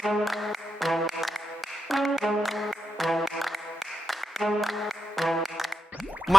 ม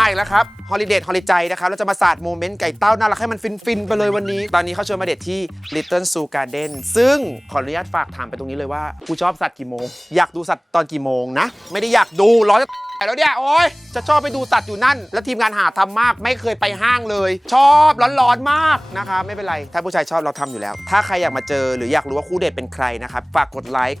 าอีกแล้วครับฮอลิเดย์ฮอลิใจนะครับ เราจะมาสาดโมเมนต์ไก่เต้าน่ารักให้มันฟิน ๆ ไปเลยวันนี้ ตอนนี้เขาชวนมาเดทที่ Little Zoo Garden ซึ่งขออนุญาตฝากถามไปตรงนี้เลยว่ากูชอบสัตว์กี่โมง อยากดูสัตว์ตอนกี่โมงนะ ไม่ได้อยากดูร้อนจะ แล้วเนี่ยโอ๊ยจะชอบไปดูสัตว์อยู่นั่น แล้วทีมงานหาทำมากไม่เคยไปห้างเลย ชอบร้อนๆมากนะครับไม่เป็นไร ถ้าผู้ชายชอบเราทำอยู่แล้ว ถ้าใครอยากมาเจอหรืออยากรู้ว่าคู่เดทเป็นใครนะครับฝากกดไลค์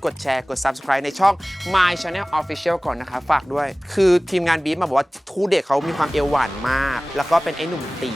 กดแชร์กด subscribe ในช่อง My Channel Official ก่อนนะครับฝากด้วย คือทีมงานบีฟมาบอกว่าคู่เดทเขามีความเอวหวานมาก แล้วก็เป็นไอ้หนุ่มตี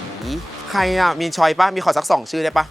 ใครอะมีชอยปะมีขอสักสองชื่อได้ปะ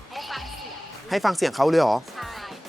ให้ฟังเสียงเขาเลยเหรอ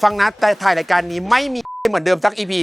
ฟังนะแต่ถ่ายรายการนี้ไม่มีเหมือนเดิมสักอีพี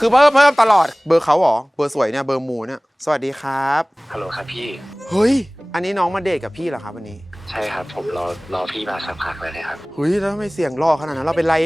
คือเพิ่มเพิ่มตลอดเบอร์เขาเหรอเบอร์สวยเนี่ยเบอร์หมูเนี่ยสวัสดีครับ ฮัลโหลครับพี่ เฮ้ย อันนี้น้องมาเดทกับพี่เหรอครับวันนี้ใช่ครับ ผมรอรอพี่มาสักพักแล้วนะครับ เฮ้ยแล้วทำไมเสียงหล่อขนาดนั้นเราเป็นไร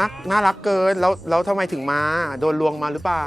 นักน่ารักเกินแล้วแล้วทำไมถึงมา โดนลวงมาหรือเปล่า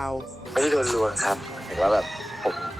ไม่ได้โดนลวงครับแต่ว่าแบบ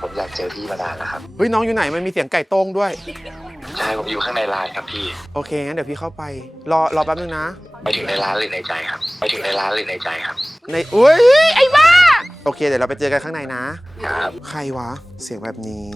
ผมผมอยากเจอพี่มานานแล้วครับ เฮ้ยน้องอยู่ไหนมันมีเสียงไก่โต้งด้วย ใช่ผมอยู่ข้างในร้านครับพี่ โอเคงั้นเดี๋ยวพี่เข้าไป รอรอแป๊บนึงนะ ไปถึงในร้านหรือในใจครับ ไปถึงในร้านหรือในใจครับ ในอุ้ยไอ้บ้า โอเคเดี๋ยวเราไปเจอกันข้างในนะ ครับ ใครวะ เสียงแบบนี้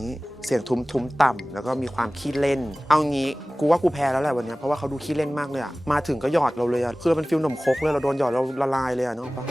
เสียงทุ้มทุ้มต่ำแล้วก็มีความขี้เล่น เอางี้กูว่ากูแพ้แล้วแหละวันเนี้ยเพราะว่าเขาดูขี้เล่นมากเลยอะมาถึงก็หยอดเราเลยอะคือเราเป็นฟิลหนมครกเลยเราโดนหยอดเราละลายเลยอะน้องปะ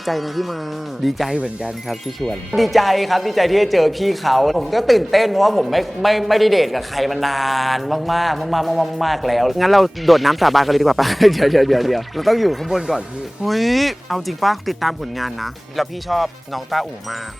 ดีใจนะที่มา ดีใจเหมือนกันครับที่ชวน ดีใจครับดีใจที่ได้เจอพี่เขา ผมก็ตื่นเต้นเพราะว่าผมไม่ไม่ไม่ได้เดทกับใครมานานมากๆมากๆมากๆมากๆมากๆแล้วงั้นเราโดดน้ำสาบานกันเลยดีกว่าปะ เดี๋ยวเดี๋ยวเดี๋ยวเดี๋ยวเราต้องอยู่ข้างบนก่อนพี่ เฮ้ย เอาจริงป่ะติดตามผลงานนะ แล้วพี่ชอบน้องต้าอู่มาก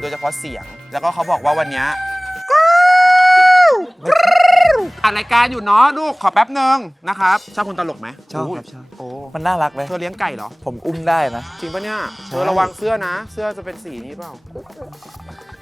โดยเฉพาะเสียง แล้วก็เขาบอกว่าวันเนี้ย อัดรายการอยู่เนาะลูกขอแป๊บหนึ่งนะครับชอบคนตลกไหมชอบยครับชอบโอ้มันน่ารักไหมเธอเลี้ยงไก่เหรอ ผมอุ้มได้นะ จริงปะเนี่ยใช่เธอระวังเสื้อนะ เสื้อจะเป็นสีนี้เปล่า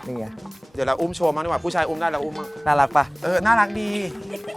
นี่ไงเดี๋ยวเราอุ้มโชว์มั้งดีกว่าผู้ชายอุ้มได้เราอุ้มมั้งน่ารักปะเออน่ารักดี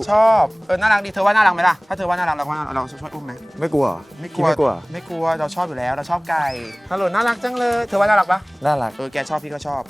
ชอบเออน่ารักดีเธอว่าน่ารักไหมล่ะถ้าเธอว่าน่ารักเราว่าเราช่วยอุ้มไหมไม่กลัวเหรอไม่กพี่ลัวไม่กลัวไม่กลัวเราชอบอยู่แล้วเราชอบไก่ฮัลโหลน่ารักจังเลยเธอว่าน่ารักปะน่ารักเออแกชอบพี่ก็ชอบ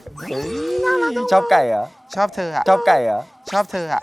ชอบไก่เหรอชอบเธออะชอบไก่เหรอชอบเธออะ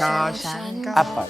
ชอบฉันก็ อัปปะ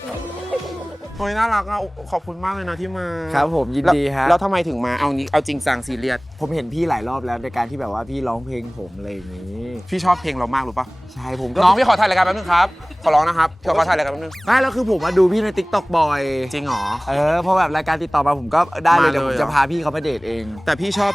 โอ้ยน่ารักอะขอบคุณมากเลยนะที่มาครับผมยินดีฮะแล้วแล้วทำไมถึงมาเอานี้เอาจริงจังซีเรียสผมเห็นพี่หลายรอบแล้วในการที่แบบว่าพี่ร้องเพลงผมอะไรอย่างนี้ พี่ชอบเพลงเรามากรู้ปะใช่ผมก็น้องพี่ขอถ่ายรายการแป๊บนึงครับขอร้องนะครับขอขอถ่ายรายการแป๊บนึงไม่แล้วคือผมมาดูพี่ในติ๊กต็อกบ่อย จริงเหรอ เออเพราะแบบรายการติดต่อมาผมก็ได้เลยมาเลยเดี๋ยวผมเหรอจะพาพี่เขามาเดทเอง แต่พี่ชอบ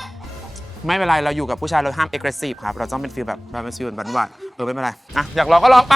ไม่เป็นไรเราอยู่กับผู้ชายเราห้ามเอ็กซ์ซีฟครับ เราต้องเป็นฟีลแบบแบบเป็นฟีลหวานหวานๆเออไม่เป็นไรอะอยากร้องก็ร้องไป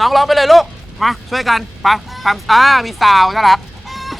น้องร้องไปเลยลูก มาช่วยกันไปทำอ่ามีซาวน่ารัก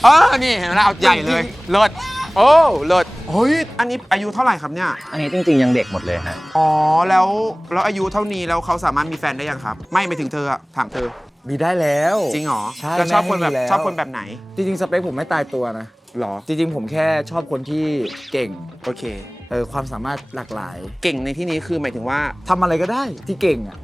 เออนี่เห็นไหมล่ะเอาใหญ่เลยเลิศโอ้เลิศเฮ้ยอันนี้อายุเท่าไหร่ครับเนี่ย อันนี้จริงๆยังเด็กหมดเลยฮะ อ๋อแล้วแล้วอายุเท่านี้แล้วเขาสามารถมีแฟนได้ยังครับ ไม่ไปถึงเธออะถามเธอ มีได้แล้ว จริงเหรอใช่แล้วชอบคนแบบแม่ให้มีแล้วชอบคนแบบไหนจริงๆสเปคผมไม่ตายตัวนะ หรอ จริงๆผมแค่ชอบคนที่เก่งโอเค เออความสามารถหลากหลายเก่งในที่นี้คือหมายถึงว่า ทำอะไรก็ได้ที่เก่งอะ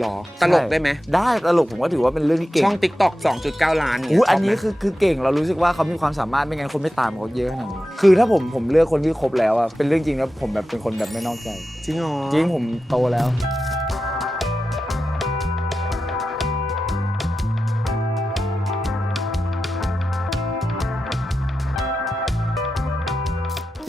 หรอ ตลกได้ไหม ได้ตลกผมก็ถือว่าเป็นเรื่องที่เก่งช่อง TikTok 2.9 ล้านเนี่ยอู้อันชบไหมนี้คือคือเก่งเรารู้สึกว่าเขามีความสามารถไม่งั้นคนไม่ตามเขาเยอะขนาดนี้คือถ้าผมผมเลือกคนที่ครบแล้วอะเป็นเรื่องจริงแล้วผมแบบเป็นคนแบบไม่นอกใจ จริงเหรอจริงผมโตแล้ว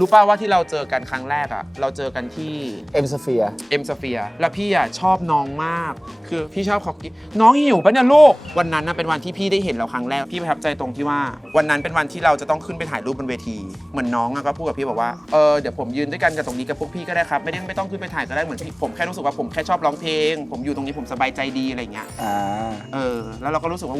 รู้ป่าวว่าที่เราเจอกันครั้งแรกอะเราเจอกันที่ เอ็มสเฟีย เอ็มสเฟียแล้วพี่อะชอบน้องมาก คือพี่ชอบเขากินน้องหิวปะเนี่ยลูก วันนั้นนะเป็นวันที่พี่ได้เห็นเราครั้งแรก พี่ประทับใจตรงที่ว่า วันนั้นเป็นวันที่เราจะต้องขึ้นไปถ่ายรูปบนเวที เหมือนน้องอะก็พูดกับพี่บอกว่า เออเดี๋ยวผมยืนด้วยกันกับตรงนี้กับพวกพี่ก็ได้ครับ ไม่ได้ไม่ต้องขึ้นไปถ่ายก็ได้เหมือนพี่ผมแค่รู้สึกว่าผมแค่ชอบร้องเพลง ผมอยู่ตรงนี้ผมสบายใจดีอะไรอย่างเงี้ย อ่า เออ แล้วเราก็รู้สึกว่า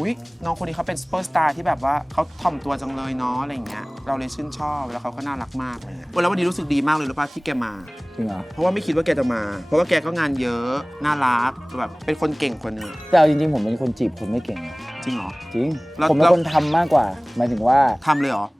อุ๊ยน้องคนนี้เขาเป็นซูเปอร์สตาร์ที่แบบว่าเขาถ่อมตัวจังเลยเนาะอะไรอย่างเงี้ย เราเลยชื่นชอบแล้วเขาก็น่ารักมากเลยแล้ววันนี้รู้สึกดีมากเลยรู้ป่ะที่แกมา จริงเหรอเพราะว่าไม่คิดว่าแกจะมา เพราะว่าแกก็งานเยอะน่ารักแบบเป็นคนเก่งคนหนึงแต่เอาจริงๆผมเป็นคนจีบคนไม่เก่งนะจริงเหรอ จริง แล้วผมเป็นแล้วคนทำมากกว่าหมายถึงว่า ทำเลยเหรอฮ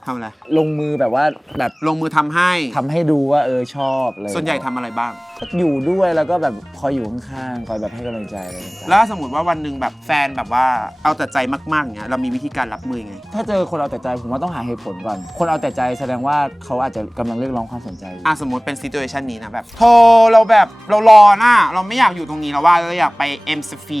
ทำอะไร ลงมือแบบว่าแบบลงมือทำให้ ทำให้ดูว่าเออชอบเลยส่วนใหญ่ทำอะไรบ้าง ก็อยู่ด้วยแล้วก็แบบคอยอยู่ข้างๆคอยแบบให้กำลังใจอะไรต่างๆแล้วสมมติว่าวันหนึ่งแบบแฟนแบบว่าเอาแต่ใจมากๆเงี้ยเรามีวิธีการรับมือยังไงถ้าเจอคนเอาแต่ใจผมว่าต้องหาเหตุผลก่อน คนเอาแต่ใจแสดงว่าเขาอาจจะกำลังเรียกร้องความสนใจอยู่ อะสมมติเป็นซี t u เ t ชันนี้นะแบบโทรเราแบบเรารอน่ะเราไม่อยากอยู่ตรงนี้แล้วว่าเราอยากไปเอ็มสเฟี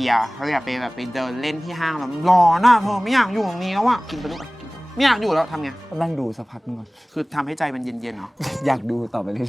ยเราอยากไปแบบไปเดินเล่นที่ห้างแล้วรอน่ะเธอไม่อยากอยู่ตรงนี้แล้วอะกินไปลูกอะกิน ไปไม่อยากอยู่แล้วทำไง ก็นั่งดูสักพักนึงก่อน คือทำให้ใจมันเย็นๆเนาะอยากดูต่อไปเรื่อย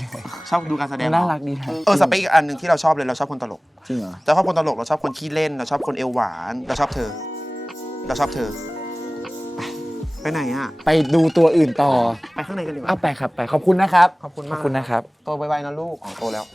ชอบดูการแสๆดงมันเหรน่าอรักดีนะเออสเปคอีกอันหนึ่งที่เราชอบเลยเราชอบคนตลก จริงเหรอ เราชอบคนตลกเราชอบคนขี้เล่นเราชอบคนเอวหวาน เราชอบเธอ เราชอบเธอ ไปไปไหนอะ ไปดูตัวอื่นต่อไปข้างในกันดีกว่า เอาไปครับไปขอบคุณนะครับขอบคุณขมาอกบคุณนะครับ โตไวๆนะลูกอ๋อโตแล้ว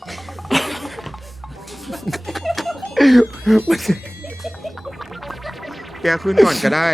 แกขึ้นก่อนก็ได้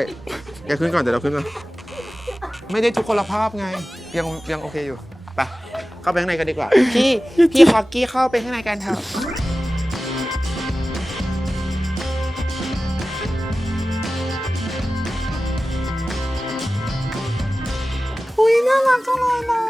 แกขึ้นก่อนเดี๋ยวเราขึ้นมา ไม่ได้ทุกคนละภาพไง ยังยังโอเคอยู่ไปเข้าไปข้างในกันดีกว่า พี่พี่คอกกี้เข้าไปข้างในกันเถอะอุ้ยน่ารักจังเลยน้อ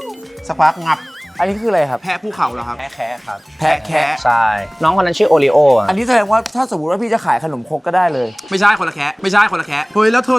งสักพักงับ อันนี้คืออะไรครับ แพะภูเขาเหรอครับแค่แค่ครับแพะแคะใช่น้องคนนั้นชื่อโอริโออะอันนี้แสดงว่าถ้าสมมติว่าพี่จะขายขนมครกก็ได้เลย ไม่ใช่คนละแคะไม่ใช่คนละแคะเฮ้ยแล้วเธอ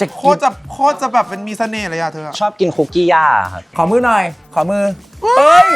จะโคตรจะโคตรจะแบบเป็นมีเสน่ห์เลยอะเธอชอบกินคุกกี้ย่าครับ ขอมือหน่อย ขอมือเอ้ย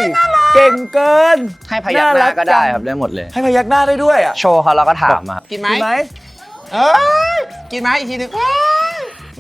เก่งเกินให้พยักหน้าก็ได้ครับได้หมดเลย ให้พยักหน้าได้ด้วยอะโชว์เขาแล้วก็ถามอะครับกินไหมดีไหมเอ้ยกินไหมอีกทีหนึงเอ้ย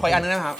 ขออีกอันนึงได้ไหมครับ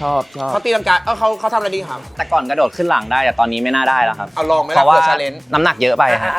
ชอบชอบเขาตีลังกาเออเขาเขาทำอะไรดีครับ แต่ก่อนกระโดดขึ้นหลังได้แต่ตอนนี้ไม่น่าได้แล้วครับ เอาลองไหมเพล่ะราะว่าเผื่อชาเลนจ์น้ำหนักเยอะไปฮะ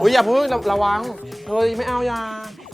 อุ้ยอย่าเพิ่งระระวังเฮ้ยไม่เอาอย่า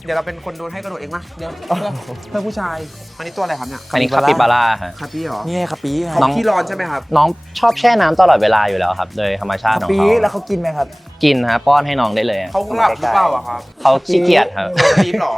เดี๋ยวเราเป็นคนโดนให้กระโดดเองมาเดี๋ยวเพื่อเพื่อผู้ชายอันนี้ตัวอะไรครับเนี่ยอันนี้คาปิบาร่าฮะ คาปี้เหรอนี่ไงคาปีไงเขาน้องขี้ร้อนใช่ไหมครับ น้องชอบแช่น้ำตลอดเวลาอยู่แล้วครับ โดยธรรมชาติคาของปีเขาแล้วเขากินไหมครับ กินฮะป้อนให้น้องได้เลย เขาหลับหรือเปล่าอะครับเขาขี้เกียจครับรีบเหรอ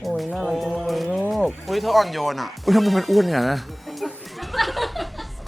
โอ้ยน่ารักจังเลยลูกอุ้ยเธออ่อนโยนอะอุ้ยทำไมมันอ้วนอย่างนั้นนะ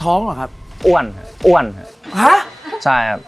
ท้องเหรอครับ อ้วนฮะอ้วนฮะฮะใช่ครับ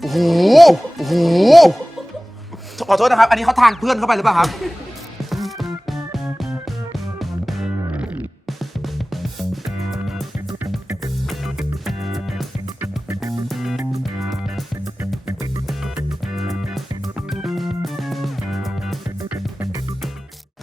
โอ้โหโอ้โหขอโทษนะครับ อันนี้เขาทานเพื่อนเข้าไปหรือเปล่าครับ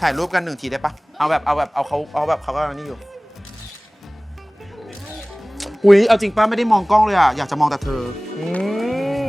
ถ่ายรูปกันหนึ่งทีได้ปะเอาแบบเอาแบบเอาเขาเอาแบบเขาก็นี่อยู่อุ้ยเอาจริงป้าไม่ได้มองกล้องเลยอะอยากจะมองแต่เธออื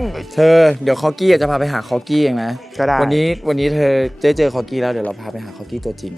มเธอเดี๋ยวคอกี้จะพาไปหาคอกี้เองนะก็ได้ วันนี้วันนี้เธอจะเจอคอกี้แล้วเดี๋ยวเราพาไปหาคอกี้ตัวจริง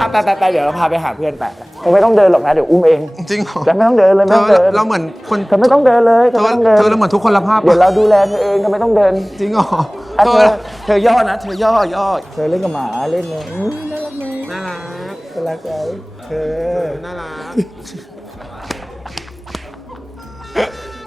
อะไปไปไปเดี๋ยวเราพาไปหาเพื่อนไปไม่ต้องเดินหรอกนะเดี๋ยวอุ้มเองจริงเหรอแต่ไม่ต้องเดินเลยเธไม่อต้องเดินเราเหมือนคนเธอไม่ต้องเดินเลยเธเธออไม่ต้องเดินเธอเราเหมือนทุกคนละภาพเดี๋ยวเราดูแลเธอเองเธอไม่ต้องเดินจริงเหรออะเธเธออเธอย่อนะ เธอย่อย่อเธอเล่นกับหมาเล่นเลยอื้อน่ารักไหมน่ารักน่ารักไหมเธอน่ารัก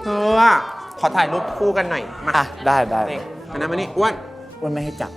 เธออะขอถ่ายรูปคู่กันหน่อยมาอะได้ได้นี่อันนั้นมานี่อ้วนอ้วนไม่ให้จับ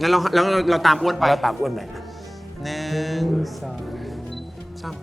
งั้นเราแล้วเราเราตามอ้วนไปแล้วตามอ้วนไปหนึ่ง สองสาม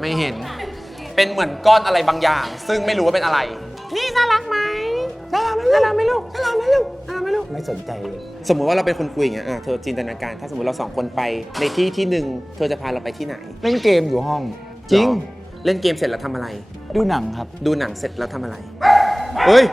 ไม่เห็น เป็นเหมือนก้อนอะไรบางอย่าง ซึ่งไม่รู้ว่าเป็นอะไร นี่น่ารักไหมน่ารักไหมน่ารักไหมลูกน่ารักไหมลูกน่ารักไหมลูก ไม่สนใจเลย สมมุติว่าเราเป็นคนคุยอย่างเงี้ยอะเธอจินตนาการ ถ้าสมมติเราสองคนไปในที่ที่หนึ่งเธอจะพาเราไปที่ไหนเล่นเกมอยู่ห้องหรอเล่นเกมเสร็จแล้วทำอะไร ดูหนังครับ ดูหนังเสร็จแล้วทำอะไร เฮ้ย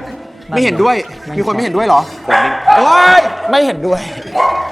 ไม่เห็นด้วย นั่นมีคนไม่เห็นด้วยเหรอผมนี่เฮ้ย ไม่เห็นด้วย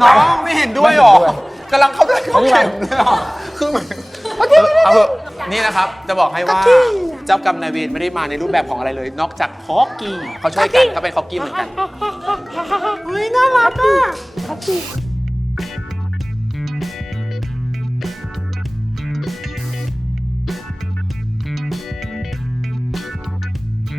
น้องไม่เห็นด้วยเหรอ ไม่เห็นด้วย กำลังเข้าใจเขาไม่เป็นไรเห็นเลยเหรอคือเหมือนเออเอาเถอะนี่นะครับ จะบอกให้ว่าเจ้ากรรมนายเวรไม่ได้มาในรูปแบบของอะไรเลย นอกจากฮอกกี้เขาช่วยกันเขาเป็นฮอกกี้เหมือนกัน เฮ้ยน่ารักอะ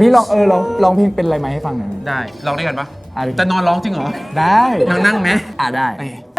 พี่ลองเออลองลองเพลงเป็นอะไรไหมให้ฟังหน่อยได้ลองได้กันปะอะดิแต่นอนร้องจริงเหรอได้นั่งนั่งไหมอะได้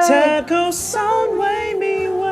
เธอเขาซ่อนไว้ไม่ไหว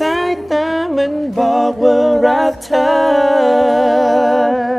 สายตามันบอกว่ารักเธอ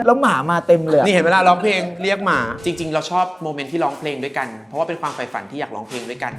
แล้วหมามาเต็มเลยอะนี่เห็นเวลาร้องเพลงเรียกหมา จริง ๆ เราชอบโมเมนต์ที่ร้องเพลงด้วยกัน เพราะว่าเป็นความใฝ่ฝันที่อยากร้องเพลงด้วยกัน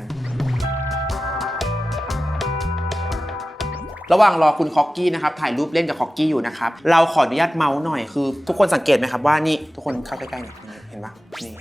ระหว่างรอคุณคอกกี้นะครับถ่ายรูปเล่นกับคอกกี้อยู่นะครับเราขออนุญาตเมาส์หน่อยคือ ทุกคนสังเกตไหมครับว่านี่ทุกคนเข้าใกล้ๆเนี่ยเห็นปะนี่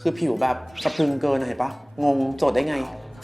คือผิวแบบสะพรึงเกินอะเห็นปะงงโจทย์ได้ไง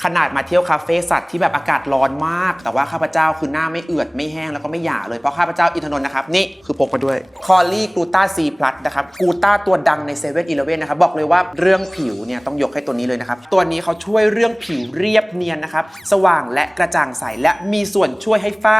ขนาดมาเที่ยวคาเฟ่สัตว์ที่แบบอากาศร้อนมาก แต่ว่าข้าพเจ้าคือหน้าไม่เอือดไม่แห้งแล้วก็ไม่หยาเลยเพราะข้าพเจ้าอินทนนท์นะครับนี่คือพกมาด้วยคอลลี่กลูต้าซีพลัสนะครับกลูต้าตัวดังในเซเว่นอีเลเว่นนะครับบอกเลยว่าเรื่องผิวเนี่ยต้องยกให้ตัวนี้เลยนะครับตัวนี้เขาช่วยเรื่องผิวเรียบเนียนนะครับสว่างและกระจ่างใสและมีส่วนช่วยให้ฝ้า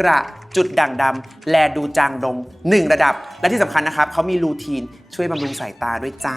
กระจุดด่างดำแลดูจางดงหนึ่งระดับ และที่สำคัญนะครับเขามีรูทีนช่วยบำรุงสายตาด้วยจ้า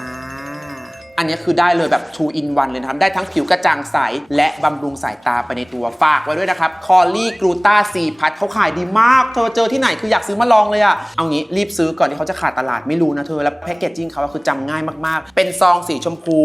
อันนี้คือได้เลยแบบ2 in 1เลยนะครับ ได้ทั้งผิวกระจ่างใส และบำรุงสายตาไปในตัวฝากไว้ด้วยนะครับคอลลี่กลูตาซีพัทเขาขายดีมาก เธอเจอที่ไหนคืออยากซื้อมาลองเลยอะเอางี้รีบซื้อก่อนที่เขาจะขาดตลาดไม่รู้นะเธอ แล้วแพคเกจจิ้งเขาคือจำง่ายมากๆ เป็นซองสีชมพู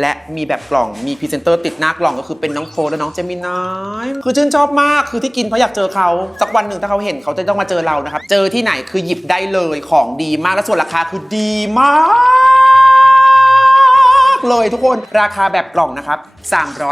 และมีแบบกล่องมีพรีเซนเตอร์ติดหน้ากล่องก็คือเป็นน้องโฟและน้องเจมินายคือชื่นชอบมากคือที่กินเพราะอยากเจอเขาสักวันหนึ่งถ้าเขาเห็นเขาจะต้องมาเจอเรานะครับเจอที่ไหนคือหยิบได้เลยของดีมากและส่วนราคาคือดีมาก เลยทุกคนราคาแบบกล่องนะครับ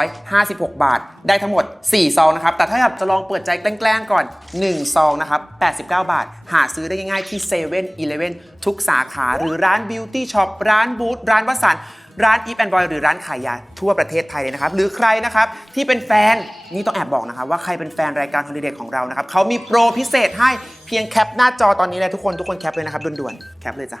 356 บาท ได้ทั้งหมด 4 ซองนะครับ แต่ถ้าอยากจะลองเปิดใจแกล้งๆก่อน 1 ซองนะครับ89 บาท หาซื้อได้ง่ายๆที่7 e เ e ่ e อทุกสาขาหรือร้านบิวตี้ช็อปร้านบูธร้านวสันร้านอีฟแอนด์บอยหรือร้านขายยาทั่วประเทศไทยเลยนะครับ หรือใครนะครับที่เป็นแฟน นี่ต้องแอบบอกนะครับว่าใครเป็นแฟนรายการ Holiday ของเรานะครับเขามีโปรพิเศษให้เพียงแคปหน้าจอตอนนี้เลยทุกคนทุกคนแคปเลยนะครับด่วนๆแคปเลยจ้ะ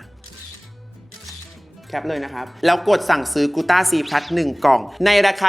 แคปเลยนะครับ แล้วกดสั่งซื้อกูต้าซีพลัส1กล่อง ในราคา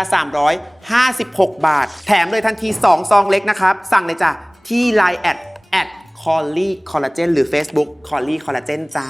356 บาท แถมเลยทันที 2 ซองเล็กนะครับ สั่งเลยจ้ะ ที่ Line แอดแอดคอลลี่คอลลาเจนหรือ Facebook คอลลี่คอลลาเจนจ้า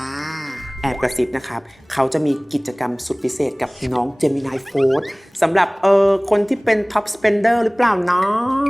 แอบกระซิบนะครับ เขาจะมีกิจกรรมสุดพิเศษกับน้องเจมินายโฟร์สำหรับเออคนที่เป็นท็อปสเปนเดอร์หรือเปล่าเนา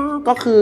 ะก็คือ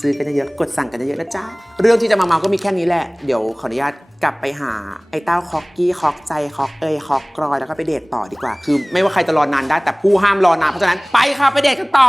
ซื้อกันเยอะๆกดสั่งกันเยอะๆนะจ๊ะ เรื่องที่จะมาเมาก็มีแค่นี้แหละ เดี๋ยวขออนุญาต กลับไปหาไอ้เต้าคอกกี้คอกใจคอกเอยคอกกรอยแล้วก็ไปเดทต่อดีกว่า คือ ไม่ว่าใครจะรอนานได้แต่ผู้ห้ามรอนานเพราะฉะนั้นไปค่ะไปเดทกันต่อ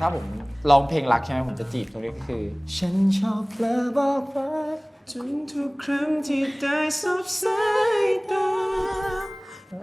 ถ้าผมร้องเพลงรักใช่ไหมผมจะจีบตรงนี้ก็คือ ฉันชอบเพลอบอกรักจนทุกครั้งที่ได้สบสายตา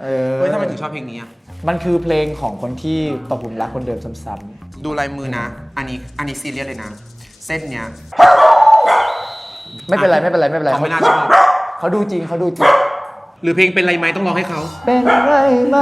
เออเฮ้ยทำไมถึงชอบเพลงนี้อะมันคือเพลงของคนที่ตกหลุมรักคนเดิมซ้ำดูลายมือนะ อันนี้อันนี้ซีเรียสเลยนะ เส้นเนี้ยๆไม่เป็นไรไม่เป็นไรไม่เป็นไรเขาไม่น่าชอบ เขาดูจริงเขาดูจริง หรือเพลงเป็นไรไหมต้องร้องให้เขา เป็นไรไหม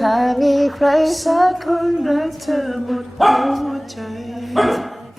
ถ้ามีใครสักคนรักเธอหมดหัวใจ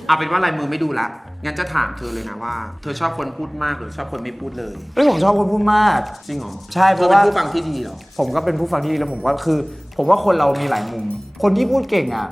เอาเป็นว่าลายมือไม่ดูละ งั้นจะถามเธอเลยนะว่า เธอชอบคนพูดมากหรือชอบคนไม่พูดเลย เฮ้ยผมชอบคนพูดมาก จริงเหรอใช่เพเธอราะเป็นว่าผู้ฟังที่ดีเหรอ ผมก็เป็นผู้ฟังที่ดีแล้วผมก็คือ ผมว่าคนเรามีหลายมุม คนที่พูดเก่งอะ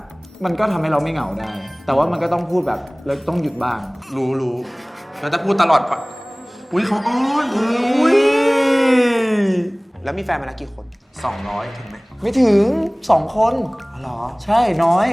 มันก็ทำให้เราไม่เหงาได้ แต่ว่ามันก็ต้องพูดแบบแล้วต้องหยุดบ้าง รู้รู้แล้วถ้าพูดตลอดปะอุ้ยเขาอ้อนอุ้ยแล้วมีแฟนมาแล้วกี่คน 200 ถึงไหมไม่ถึงสองคน อ๋อเหรอ ใช่น้อย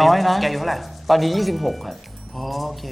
น้อยนะ แกอายุเท่าไหร่ ตอนนี้ 26 ครับอ๋อ โอเค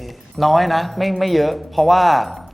น้อยนะไม่ไม่เยอะ เพราะว่า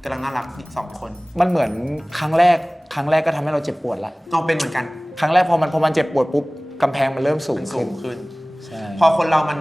กำลังน่ารักอีกสองคนมันเหมือนครั้งแรก ครั้งแรกก็ทำให้เราเจ็บปวดละเราเป็นเหมือนกันครั้งแรกพอมันพอมันเจ็บปวดปุ๊บกำแพงมันเริ่มสูงมันสูขึ้นงขึ้น ใช่พอคนเรามัน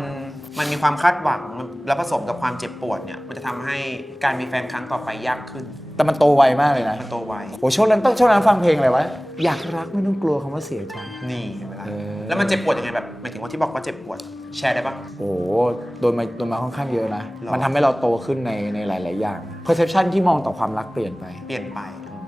มันมีความคาดหวังแล้วผสมกับความเจ็บปวดเนี่ย มันจะทำให้การมีแฟนครั้งต่อไปยากขึ้น แต่มันโตไวมากเลยนะมันโตไวโอ้ช่วงนั้นต้องช่วงนั้นฟังเพลงอะไรวะอยากรักไม่ต้องกลัวคำว่าเสียใจ นี่เห็นไหมล่ะเออ แล้วมันเจ็บปวดยังไงแบบหมายถึงว่าที่บอกว่าเจ็บปวดแชร์ได้ปะ โอ้โหโดนมาโดนมาค่อนข้างเยอะนะ หรอ มันทำให้เราโตขึ้นในในหลาย ๆ อย่าง perception ที่มองต่อความรักเปลี่ยนไป เปลี่ยนไป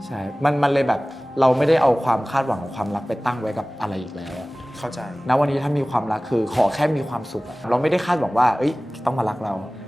ใช่ มันมันเลยแบบเราไม่ได้เอาความคาดหวังของความรักไปตั้งไว้กับอะไรอีกแล้วอะเข้าใจ ณวันนี้ถ้ามีความรักคือขอแค่มีความสุขอะเราไม่ได้คาดหวังว่า เอ้ย ต้องมารักเราอ่า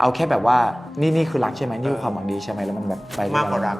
เอาแค่แบบว่านี่นี่คือรักใช่ไหมนี่คือความหวังดีใช่ไหมแล้วมันแบบไปด้วยมากกว่ารัก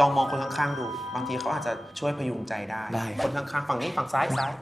ลองมองคนข้างๆดู บางทีเขาอาจจะช่วยพยุงใจได้ ได้คนข้างๆฝั่งนี้ฝั่งซ้ายซ้าย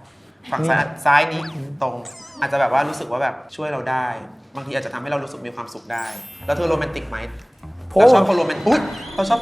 ฝั่งนี่ซ้ายซ้ายนี้ตรง อาจจะแบบว่ารู้สึกว่าแบบช่วยเราได้ บางทีอาจจะทำให้เรารู้สึกมีความสุขได้ แล้วเธอโรแมนติกไหมโอ้ เราชอบคนโรแมนติกอุ๊ยเราชอบ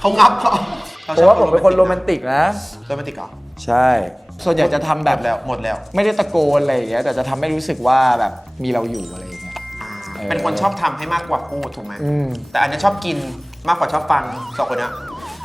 เขางับเหรอเพราะว่าผมเป็นคนโรแมนติกนะ โรแมนติกเหรอใช่ ส่วนใหญ่จะทำหแบมบดแล้วหมดแล้ว ไม่ได้ตะโกนอะไรอย่างเงี้ยแต่จะทำให้รู้สึกว่าแบบมีเราอยู่อะไรอย่างเงี้ยอ่า เออเป็นคนชอบทำให้มากกว่าพูดถูกไหมอืม แต่อันนี้ชอบกินมากกว่าชอบฟังสองคนเนี้ย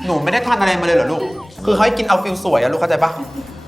หนูไม่ได้ทานอะไรมาเลยเหรอลูก คือเขาให้กินเอาฟิลสวยอะลูกเข้าใจปะ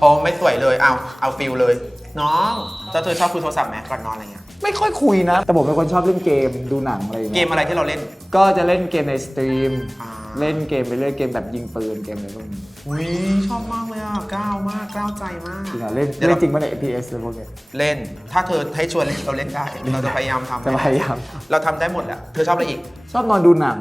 โอ้ไม่สวยเลยเอาเอาฟิลเลย น้องเจ้าเธอชอบคุยโทรศัพท์ไหมก่อนนอนอะไรเงี้ยไม่ค่อยคุยนะ แต่ผมเป็นคนชอบเล่นเกมดูหนังอะไรอย่างเกเงี้ยมอะไรที่เราเล่นก็จะเล่นเกมในสตรีม อ่า เล่นเกมไปเรื่อยเกมแบบยิงปืนเกมอะไรพวกนี้อุ้ยชอบมากเลยอะก้าวมากก้าวใจมากจริงเหรอเล่นดี๋ยวเล่เรานจริงป่ะใน FPS เลยพวกเนี้ย เล่น ถ้าเธอให้ชวนเล่นเราเล่นได้ เราจะพยายามทำจะพยายาม เราทำได้หมดแหละเธอชอบอะไรอีก ชอบนอนดูหนัง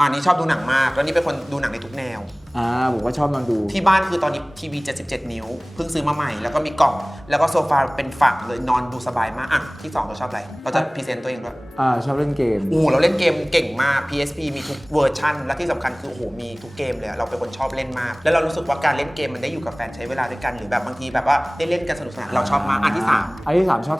อ่านี่ชอบดูหนังมาก แล้วนี่เป็นคนดูหนังในทุกแนว อ่าผมก็ชอบนอนดู ที่บ้านคือตอนนี้ทีวี 77 นิ้ว เพิ่งซื้อมาใหม่ แล้วก็มีกล่อง แล้วก็โซฟาเป็นฝั่งเลยนอนดูสบายมาก อะ ที่สองเราชอบอะไร เราจะพรีเซนต์ตัวเองด้วยอ่าชอบเล่นเกมโอ้โหเราเล่นเกมเก่งมาก PSP มีทุกเวอร์ชันและที่สำคัญคือโอ้โหมีทุกเกมเลยอะเราเป็นคนชอบเล่นมาก แล้วเรารู้สึกว่าการเล่นเกมมันได้อยู่กับแฟนใช้เวลาด้วยกันหรือแบบบางทีแบบว่าได้เล่นกันสนุกสนานเราชอบมากอันที่สาม อันที่สามชอบ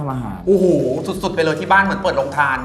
ทำอาหาร โอ้โห สุด ๆ ไปเลยที่บ้านเหมือนเปิดโรงทาน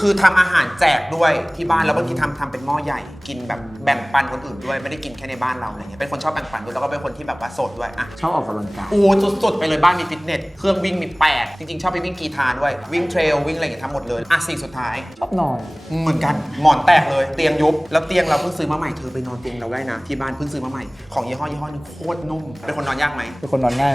คือทำอาหารแจกด้วยที่บ้านแล้วบางทีทำทำเป็นหม้อใหญ่ กินแบบแบ่งปันคนอื่นด้วยไม่ได้กินแค่ในบ้านเราอะไรเงี้ยเป็นคนชอบแบ่งปันด้วยแล้วก็เป็นคนที่แบบว่าโสดด้วยอะชอบออกกำลังกาย โอ้สุดๆไปเลยบ้านมีฟิตเนสเครื่องวิ่งมีแปดจริงๆ ชอบไปวิ่งกีฬาด้วย วิ่งเทรลวิ่งอะไรอย่างเงี้ยทำหมดเลยอะสี่สุดท้ายชอบนอน เหมือนกันหมอนแตกเลยเตียงยุบแล้วเตียงเราเพิ่งซื้อมาใหม่เธอไปนอนเตียงเราได้นะ ที่บ้านเพิ่งซื้อมาใหม่ของยี่ห้อยี่ห้อนึงโคตรนุ่มเป็นคนนอนยากไหมเป็นคนนอนง่าย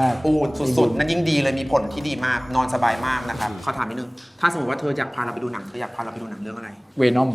มากโอ้สุดๆนั่นยิ่งดีเลยมีผลที่ดีมากนอนสบายมากนะครับขอถามนิดนึงถ้าสมมติว่าเธออยากพาเราไปดูหนังเธออยากพาเราไปดูหนังเรื่องอะไรเวนอม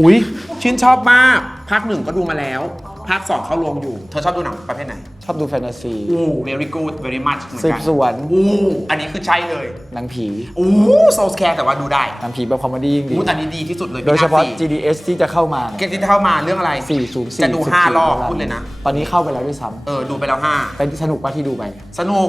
อุ้ยชื่นชอบมากภาคหนึ่งก็ดูมาแล้ว ภาคสองเข้าโรงอยู่ เธอชอบดูหนังประเภทไหน ชอบดูแฟนตาซี อู้ very good very much เหมือนสืบกันสวน อู้ อันนี้คือใช่เลย หนังผีอู้โซสแคร์แต่ว่าดูได้หนังผีแบบคอมเมดี้ยิ่งดี อู้แต่นี้ดีที่สุดเลยโดยเฉพาะพี่ GDS ที่จะเข้ามาเกตที่เข้ามาเรื่องอะไร404จะดูห้ารอบพูดเลยนะ ตอนนี้เข้าไปแล้วด้วยซ้เออ ดูไปแล้วห้าำแต่สนุกป่ะที่ดูไป สนุก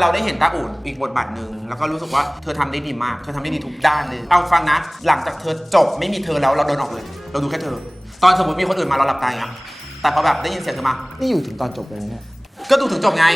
เราได้เห็นตาอุ่นอีกบทบาทหนึ่ง แล้วก็รู้สึกว่าเธอทำได้ดีมาก เธอทำได้ดีทุกด้านเลย เอาฟังนะ หลังจากเธอจบไม่มีเธอแล้วเราเดินออกเลย เราดูแค่เธอ ตอนสมมติมีคนอื่นมาเราหลับตาอย่างเงี้ย แต่พอแบบได้ยินเสียงเธอมา นี่อยู่ถึงตอนจบเลยนะเนี่ย ก็ดูถึงจบไง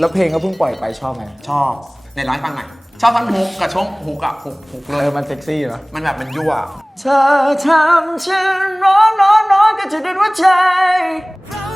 แล้วเพลงก็เพิ่งปล่อยไปชอบไหมชอบในร้านฟังหน่อยชอบท่อนฮุกกับช่วงฮุกอะฮุกฮุกเลเอยอมันเซ็กซี่เนอะมันแบบมันยั่ว เธอทำฉันร้อนร้อนร้อนก็จะได้หัวใจ เ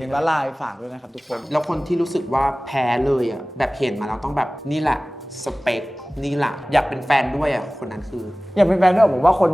พลงละลายฝากด้วยนะครับทุกคน แล้วคนที่รู้สึกว่าแพ้เลยอะแบบเห็นมาแล้วต้องแบบนี่แหละสเปคนี่แหละอยากเป็นแฟนด้วยอะคนนั้นคืออย่าเป็นแฟนด้วยผมว่าคน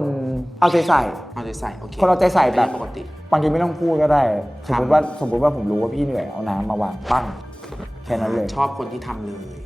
เอาใจใส่ เอาใจใส่โอเคคนเอาใจใส่แบบปกติบางทีไม่ต้องพูดก็ได้คสรัมบมติว่าสมมติว่าผมรู้ว่าพี่เหนื่อยเอาน้ำมาวางปั้งแค่นั้นเลยชอบคนที่ทำเลยใช่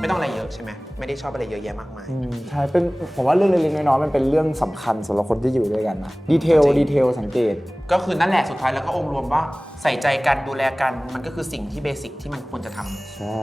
ไม่ต้องอะไรเยอะใช่ไหมไม่ได้ชอบอะไรเยอะแยะมากมาย อืมใช่เป็นผมว่าเรื่องเล็กๆน้อยๆมันเป็นเรื่องสำคัญสำหรับคนที่อยู่ด้วยกันนะดีเทลจริง ดีเทลสังเกต ก็คือนั่นแหละสุดท้ายแล้วก็องค์รวมว่าใส่ใจกันดูแลกันมันก็คือสิ่งที่เบสิกที่มันควรจะทำใช่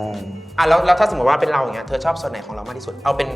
อะแล้วแล้วถ้าสมมติว่าเป็นเราอย่างเงี้ยเธอชอบส่วนไหนของเรามากที่สุดเอาเป็น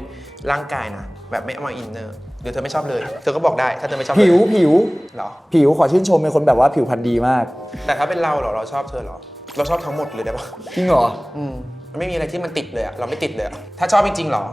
ร่างกายนะแบบไม่เอามาอินเนอร์หรือเธอไม่ชอบเลย เธอก็บอกได้ถ้าเธอไม่ชอบเลยผิวผิว เหรอ ผิวขอชื่นชมเป็นคนแบบว่าผิวพรรณดีมาก แต่ถ้าเป็นเราเหรอเราชอบเธอเหรอ เราชอบทั้งหมดเลยได้ปะจริงเหรอ อืมมันไม่มีอะไรที่มันติดเลยอะเราไม่ติดเลยอะถ้าชอบจริงๆเหรอ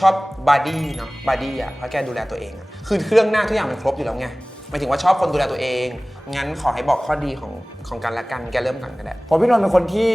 ชอบบอดี้เนาะบอดี้อะเพราะแกดูแลตัวเองอะคือเครื่องหน้าทุกอย่างมันครบอยู่แล้วไงหมายถึงว่าชอบคนดูแลตัวเอง งั้นขอให้บอกข้อดีของของกันและกันแกเริ่มก่อนก็ได้เพราะพี่นนท์เป็นคนที่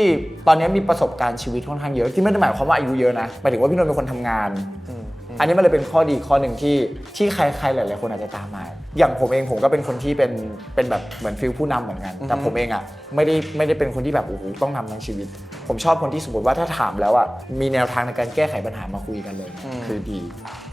ตอนนี้มีประสบการณ์ชีวิตค่อนข้างเยอะที่ไม่ได้หมายความว่าอายุเยอะนะหมายถึงว่าพี่นนท์เป็นคนทำงาน อืม อืมอันนี้มันเลยเป็นข้อดีข้อหนึ่งที่ที่ใครๆหลายๆคนอาจจะตามมา อย่างผมเองผมก็เป็นคนที่เป็นเป็นแบบเหมือนฟิลผู้นำเหมือนกัน แต่ผมเองอะไม่ได้ไม่ได้เป็นคนที่แบบโอ้โหต้องนำทั้งชีวิต ผมชอบคนที่สมมติว่าถ้าถามแล้วอะมีแนวทางในการแก้ไขปัญหามาคุยกันเลยอืมคือดี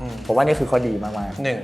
อืมผมว่านี่คือข้อดีมากหนึ่ง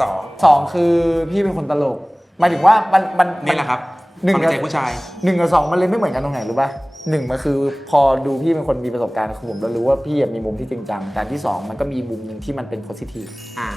สองๆสองคือพี่เป็นคนตลกหมายถึงว่ามันมันนี่แหละครับหนึ่งความกับใจผู้ชาย หนึ่งกับสองมันเลยไม่เหมือนกันตรงไหนรู้ป่ะ หนึ่งมันคือพอดูพี่เป็นคนมีประสบการณ์คือผมแล้วรู้ว่าพี่อะมีมุมที่จริงจังแต่ที่สองมันก็มีมุมหนึ่งที่มันเป็นโพสิทีฟอ่า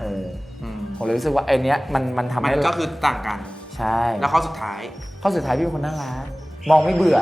เอออืมผมเลยรู้สึกว่าไอเนี้ยมันมันทำมันให้ก็คือต่างกัน ใช่แล้วข้อสุดท้าย ข้อสุดท้ายพี่เป็นคนน่ารักมองไม่เบื่อ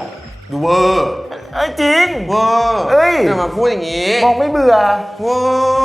ดูเวอร์เอ้ยจริง เวอร์เอ้ยอย่ามาพูดอย่างนี้มองไม่เบื่อ เวอ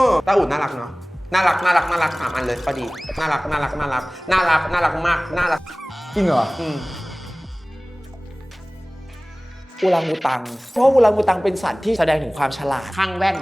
ร์ตาอุ่นน่ารักเนาะน่ารักน่ารักน่ารักสามอันเลยก็ดีน่ารักน่ารักน่ารักน่ารักน่ารักมากน่ารักจริงเหรอ อืม อูรังอูตัง เพราะว่าอูรังอูตังเป็นสัตว์ที่แสดงถึงความฉลาด ข้างแว่น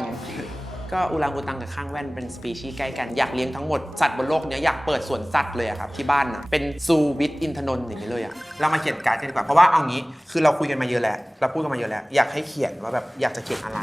ก็อูรังอูตังกับข้างแว่นเป็นสปีชีส์ใกล้กัน อยากเลี้ยงทั้งหมด สัตว์บนโลกเนี้ยอยากเปิดสวนสัตว์เลยอะครับที่บ้านอะเป็นซูวิทอินทนนท์อย่างนี้เลยอะเรามาเขียนการ์ดกันดีกว่า เพราะว่าเอางี้ คือเราคุยกันมาเยอะแล้ว เราพูดกันมาเยอะแล้ว อยากให้เขียนว่าแบบอยากจะเขียนอะไร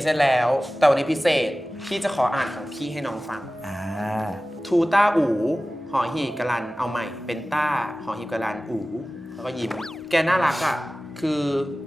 เขียนเสร็จแล้ว แต่วันนี้พิเศษพี่จะขออ่านของพี่ให้น้องฟัง อ่า ทูต้าอูหอหีบกะลันเอาใหม่ เป็นต้าหอหีบกะลันอูแล้วก็ยิ้ม แกน่ารักอะ่ะ คือ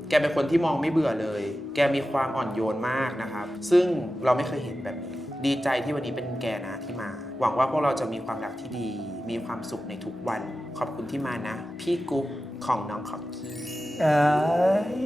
แกกเป็นคนที่มองไม่เบื่อเลย แกมีความอ่อนโยนมากนะครับ ซึ่งเราไม่เคยเห็นแบบนี้ ดีใจที่วันนี้เป็นแกนะที่มา หวังว่าพวกเราจะมีความรักที่ดี มีความสุขในทุกวัน ขอบคุณที่มานะ พี่กุ๊กของน้องขอบกี้เอ้ย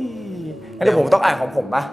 งั้นเดี๋ยวผมต้องอ่านของผมปะ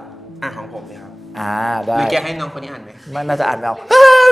อะของผมเลยครับอ่าได้หรือแกให้น้องคนนี้อ่านไหม มันน่าจะอ่านไม่ออก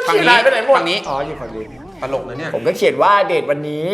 ฝั่งนี้เขียนอะไรไปไหนหมดฝั่งนี้ อ๋ออยู่ฝั่งนี้ตลกนะเนี่ยผมก็เขียนว่าเดทวันนี้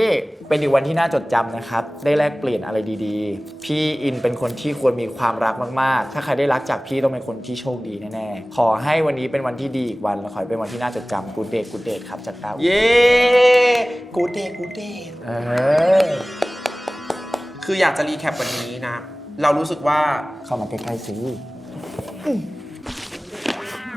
เป็นอีกวันที่น่าจดจำนะครับ ได้แลกเปลี่ยนอะไรดีๆ พี่อินเป็นคนที่ควรมีความรักมากๆ ถ้าใครได้รักจากพี่ต้องเป็นคนที่โชคดีแน่ๆ ขอให้วันนี้เป็นวันที่ดีอีกวันและขอให้เป็นวันที่น่าจดจำกูเดทกูเดทครับจากดาวเย้กูเดทกูเดทเออคืออยากจะรีแคปวันนี้นะ เรารู้สึกว่าเข้ามาใกล้ๆสิ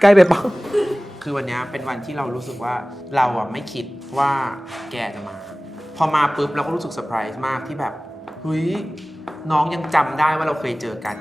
ใกล้ไปเปล่าคือวันนี้เป็นวันที่เรารู้สึกว่าเราอะไม่คิดว่าแกจะมา พอมาปุ๊บเราก็รู้สึกเซอร์ไพรส์มากที่แบบเฮ้ยน้องยังจำได้ว่าเราเคยเจอกัน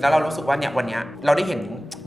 แล้วเรารู้สึกว่าเนี่ยวันเนี้ยเราได้เห็น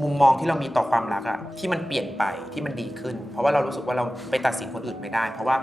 มุมมองที่เรามีต่อความรักอะที่มันเปลี่ยนไปที่มันดีขึ้น เพราะว่าเรารู้สึกว่าเราไปตัดสินคนอื่นไม่ได้ เพราะว่า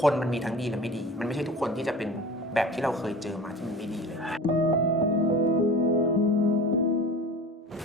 คนมันมีทั้งดีและไม่ดี มันไม่ใช่ทุกคนที่จะเป็นแบบที่เราเคยเจอมาที่มันไม่ดีเลย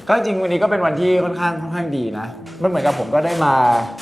ก็จริงวันนี้ก็เป็นวันที่ค่อนข้างค่อนข้างดีนะ มันเหมือนกับผมก็ได้มา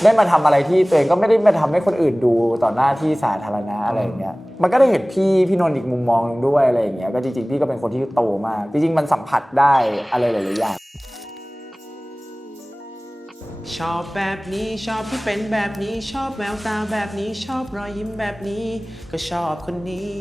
ได้มาทำอะไรที่ตัวเองก็ไม่ได้มาทำให้คนอื่นดูต่อหน้าที่สาธารณะอะไรอย่างเงี้ย มันก็ได้เห็นพี่พี่นนท์อีกมุมมองหนึงด้วยอะไรอย่างเงี้ย ก็จริงๆพี่ก็เป็นคนที่โตมาก จริงๆมันสัมผัสได้อะไรหลายๆอย่าง ชอบแบบนี้ชอบที่เป็นแบบนี้ชอบแววตาแบบนี้ชอบรอยยิ้มแบบนี้ ก็ชอบคนนี้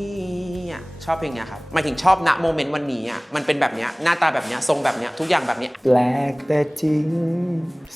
อะชอบเพลงเนี้ยครับหมายถึงชอบณโมเมนต์วันนี้อะมันเป็นแบบเนี้ยหน้าตาแบบเนี้ยทรงแบบเนี้ยทุกอย่างแบบเนี้ย แปลกแต่จริง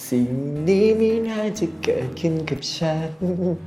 สิ่งนี้ไม่น่าจะเกิดขึ้นกับฉัน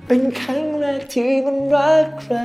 เป็นครั้งแรกที่มันรักใคร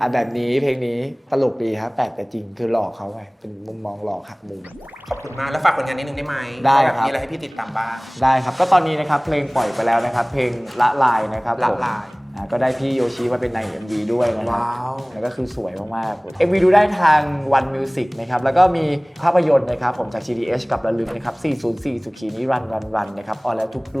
อะแบบนี้เพลงนี้ตลกดีครับแปลกแต่จริงคือหลอกเขาไงเป็นมุมมองหลอกหักมุม ขอบคุณมากแล้วฝากผลงานนิดนึงได้ไหมได้ว่าแบบครับ มีอะไรให้พี่ติดตามบ้าง ได้ครับก็ตอนนี้นะครับเพลงปล่อยไปแล้วนะครับ เพลงละลายนะครับละลาย อ่าก็ได้พี่โยชิมาเป็นใน MV ด้วยนะครับว้าว แล้วก็คือสวยมากๆ MV ดูได้ทาง One Music นะครับแล้วก็มีภาพยนตร์นะครับผมจาก GDH กับระลึกนะครับ 404 สุขีนิรันดร์วันวันนะครับออนแล้วทุกโ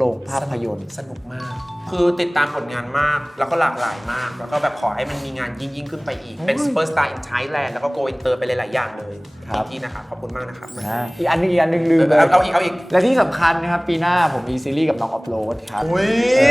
รงภาพยนตร์ สนุกมาก คือติดตามผลงานมาก แล้วก็หลากหลายมาก แล้วก็แบบขอให้มันมีงานยิ่งยิ่งๆขึ้นไปอีก เป็นอืมซูเปอร์สตาร์อินไทยแลนด์แล้วก็โกอินเตอร์ไปหลายๆอย่างเลยครับพี่นะครับขอบคุณมากนะครับอ่าอีกอันหนึงอีกอันหนึงลืมเอเลอยเอาเอาอีกเอาอีก และที่สำคัญนะครับ ปีหน้าผมมีซีรีส์กับน้องอัพโหลดครับ อุ้ย เอ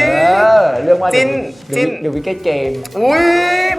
อ เรื่องว่าจิ้นจิ้น เดวิกเกตเกม อุ้ย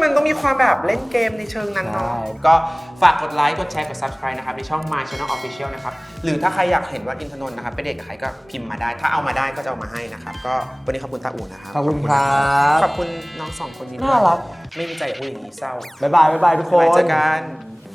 มันต้องมีความแบบเล่นเกมในเชิงนั้นเนาะใช่ก็ฝากกดไลค์ กดแชร์ กด subscribe นะครับ ในช่อง My Channel Official นะครับ หรือถ้าใครอยากเห็นว่าอินทนนท์นะครับไปเดทกับใครก็พิมพ์มาได้ ถ้าเอามาได้ก็จะเอามาให้นะครับ ก็วันนี้ขอบคุณตาอู่นะครับ ขอบคุณครับ ขอบคุณน้องสองคนนี้ด้วยน่ารัก ไม่มีใจอยากพูดอย่างนี้เศร้าบ๊ายบายบ๊ายบายทุกคนไปเจอกัน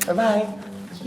บ๊ายบาย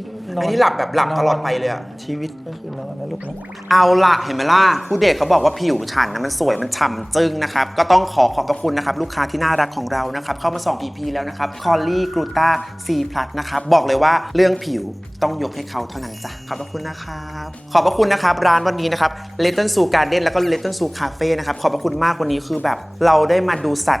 นอันนี้หลับแบบหลับตลอดไปเลยอะ ชีวิตก็คือนอนนะลูกนะ เอาละเห็นไหมล่ะผู้เดทเขาบอกว่าผิวฉันนะมันสวยมันฉ่ำจึ้งนะครับก็ต้องขอขอบพระคุณนะครับลูกค้าที่น่ารักของเรานะครับเข้ามา 2 EP แล้วนะครับคอลลี่กรูตาซีพลัสนะครับบอกเลยว่าเรื่องผิวต้องยกให้เขาเท่านั้นจ้ะ ขอบพระคุณนะครับ ขอบพระคุณนะครับ ร้านวันนี้นะครับ Little Zoo Garden แล้วก็ Little Zoo Cafe นะครับ ขอบพระคุณมากวันนี้คือแบบ เราได้มาดูสัต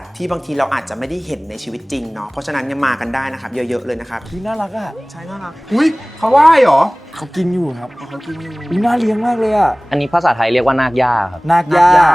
ว์ที่บางทีเราอาจจะไม่ได้เห็นในชีวิตจริงเนาะ เพราะฉะนั้นเนี่ยมากันได้นะครับ เยอะๆเลยนะครับพี่น่ารักอะ ใช่น่ารัก อุ้ยเขาไหว้เหรอ เขากินอยู่ครับเขากินอยู่อุ๊ยน่าเลี้ยงมากเลยอะอันนี้ภาษาไทยเรียกว่านาคย่าครับ นาคนาคย่าย่า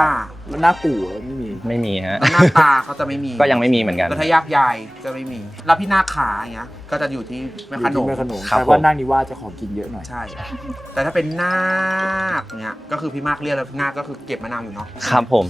แล้วนาคปู่อะไม่มี ไม่มีฮะ หน้าตาเขาจะไม่มีก็ยังไม่มีเหมือนกันแล้วถ้ายากยายจะไม่มี แล้วพี่นาคขาอย่างเงี้ย ก็จะอยู่ที่แม่ขนอยู่มที่แม่ขนมครับแต่ว่าผม นาคนี้ว่าจะของกินเยอะหน่อย ใช่ แต่ถ้าเป็นนาคเนี้ยก็คือพี่มากเรียกแล้วนาคก็คือเก็บมะนาวอยู่เนาะ ครับผม